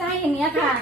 ไส้อย่างเงี้ยค่ะ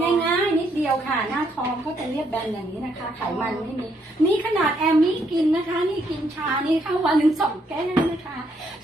ง่ายๆนิดเดียวค่ะ หน้าท้องก็จะเรียบแบนอย่างนี้นะคะ ไขมันไม่มี นี่ขนาดแอมมี่กินนะคะ นี่กินชานี่ค่ะวันหนึ่งสองแก้วนะคะ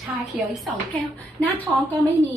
ชาเขียวอีกสองแก้ว หน้าท้องก็ไม่มี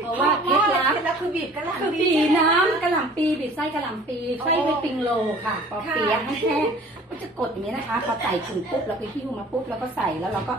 เพราะว่าเคล็ดลับ แล้วคือบีบกระหล่ำคือบีน้ำกระหล่ำปีบีบไส้กระหล่ำปีไส้ไปปิงโลค่ะพอเปียกให้แห้งก็จะกดอย่างนี้นะคะพอใส่ถุงปุ๊บเราไปหิ้วมาปุ๊บแล้วก็ใส่แล้วเราก็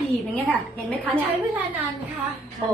บีบอย่างเงี้ยค่ะ เห็นไหมคะเนี่ยใช้เวลานานไหมคะโอ้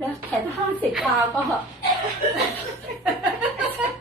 แล้วแค่ห้าสิบคราว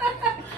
ก็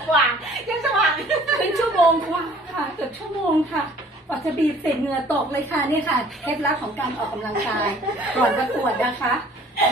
หวานยังสว่างเป็นชั่วโมงกว่าค่ะเกือบชั่วโมงค่ะกว่าจะบีบเสร็จเหงื่อตกเลยค่ะนี่ค่ะเคล็ดลับของการออกกำลังกายก่อนประกวดนะคะ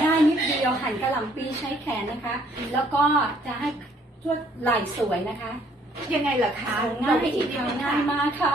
ง่ายนิดเดียวหั่นกระหล่ำปีใช้แขนนะคะ แล้วก็จะให้ช่วยไหล่สวยนะคะยังไงล่ะคะง่ายอีกค่ะง่ายมากค่ะ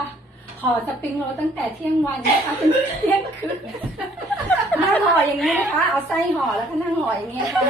ห่อสปริงโรลตั้งแต่เที่ยงวันนะคะจนเที่ยงคืนนั่ง ห่ออย่างนี้นะคะ เอาไส้ห่อแล้วก็นั่งห่ออย่างนี้ค่ะ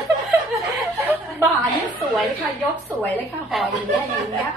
บ่านี่สวยค่ะ ยกสวยเลยค่ะ ห่ออย่างเงี้ยอย่างเงี้ย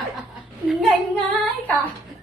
ง่ายๆค่ะ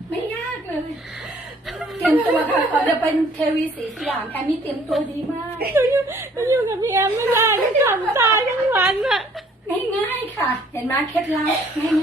ไม่ยากเลย เตรียมตัวค่ะก่อนจะเป็นเทวีสีสยามแอมมี่เตรียมตัวดีมาก ก็อยู่กับพี่แอมไม่ได้ก็ขำตายทั้งวันอะง่ายๆค่ะ เห็นไหมเคล็ดลับ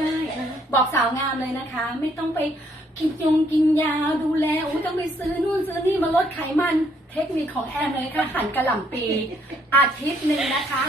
ง่ายๆบอกสาวงามเลยนะคะ ไม่ต้องไปกินยงกินยาดูแลอุ้ยต้องไปซื้อนู่นซื้อนี่มาลดไขมัน เทคนิคของแอมเลยค่ะหั่นกระหล่ำปีอาทิตย์หนึ่งนะคะ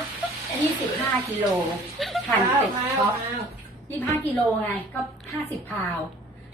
25กิโลหั่นเสร็จท็อป25กิโลไงก็ 50พาว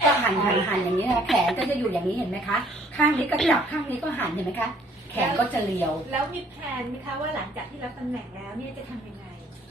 ก็หั่นหั่นหั่นอย่างนี้นะแขนก็จะอยู่อย่างนี้เห็นไหมคะ ข้างนี้ก็จับข้างนี้ก็หั่นเห็นไหมคะ แขนก็จะเรียว แล้วมีแผนไหมคะว่าหลังจากที่รับตำแหน่งแล้วเนี่ยจะทำยังไง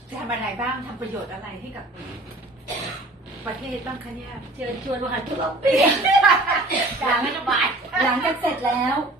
จะทำอะไรบ้างทำประโยชน์อะไรให้กับประเทศบ้างคะเนี่ยเชิญชวนมาหันทุกปีจางไม่สบายหลังจากเสร็จแล้วแ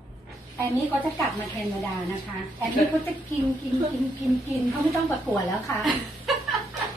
อนนี่ก็จะกลับมาแคนาดานะคะแอนนี่ก็จะกินกินกินกินกินเขาไม่ต้องประกวดแล้วค่ะ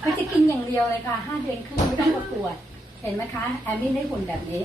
เขาจะกินอย่างเดียวเลยค่ะห้าเดือนครึ่งไม่ต้องประกวด เห็นไหมคะ แอนนี่ได้หุ่นแบบนี้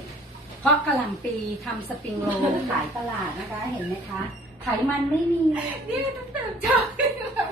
เพราะกระหล่ำปีทำสปริงโรลขายตลาดนะคะ เห็นไหมคะไขมันไม่มีนี่ต้องเติมชอบ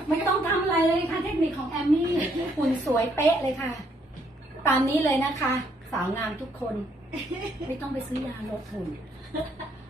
ไม่ต้องทำอะไรเลยค่ะเทคนิคของแอมมี่หุ่นสวยเป๊ะเลยค่ะ ตามนี้เลยนะคะ สาวงามทุกคน ไม่ต้องไปซื้อยาลดหุ่น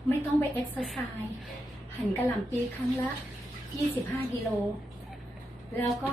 ไม่ต้องไปเอ็กซ์ไซส์หันกระหล่ำปีครั้งละ 25กิโล แล้วก็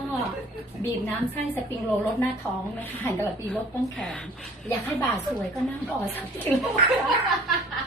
บีบน้ำไส้สปริงโรลลดหน้าท้องนะคะหันกระหล่ำปีลดต้นแขน อยากให้บ่าสวยก็นั่งก่อสักกิโล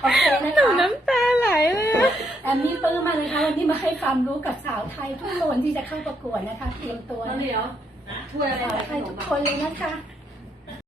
โอเคนะหนูคะน้ำตาไหลเลยอะแอมมี่ปลื้มมากเลยค่ะวันนี้มาให้ความรู้กับสาวไทยทุกคนที่จะเข้าประกวดนะคะ เตรียมตัวเดี๋ยวช่วยอะไรสาวไทยทุกคนเลยนะคะ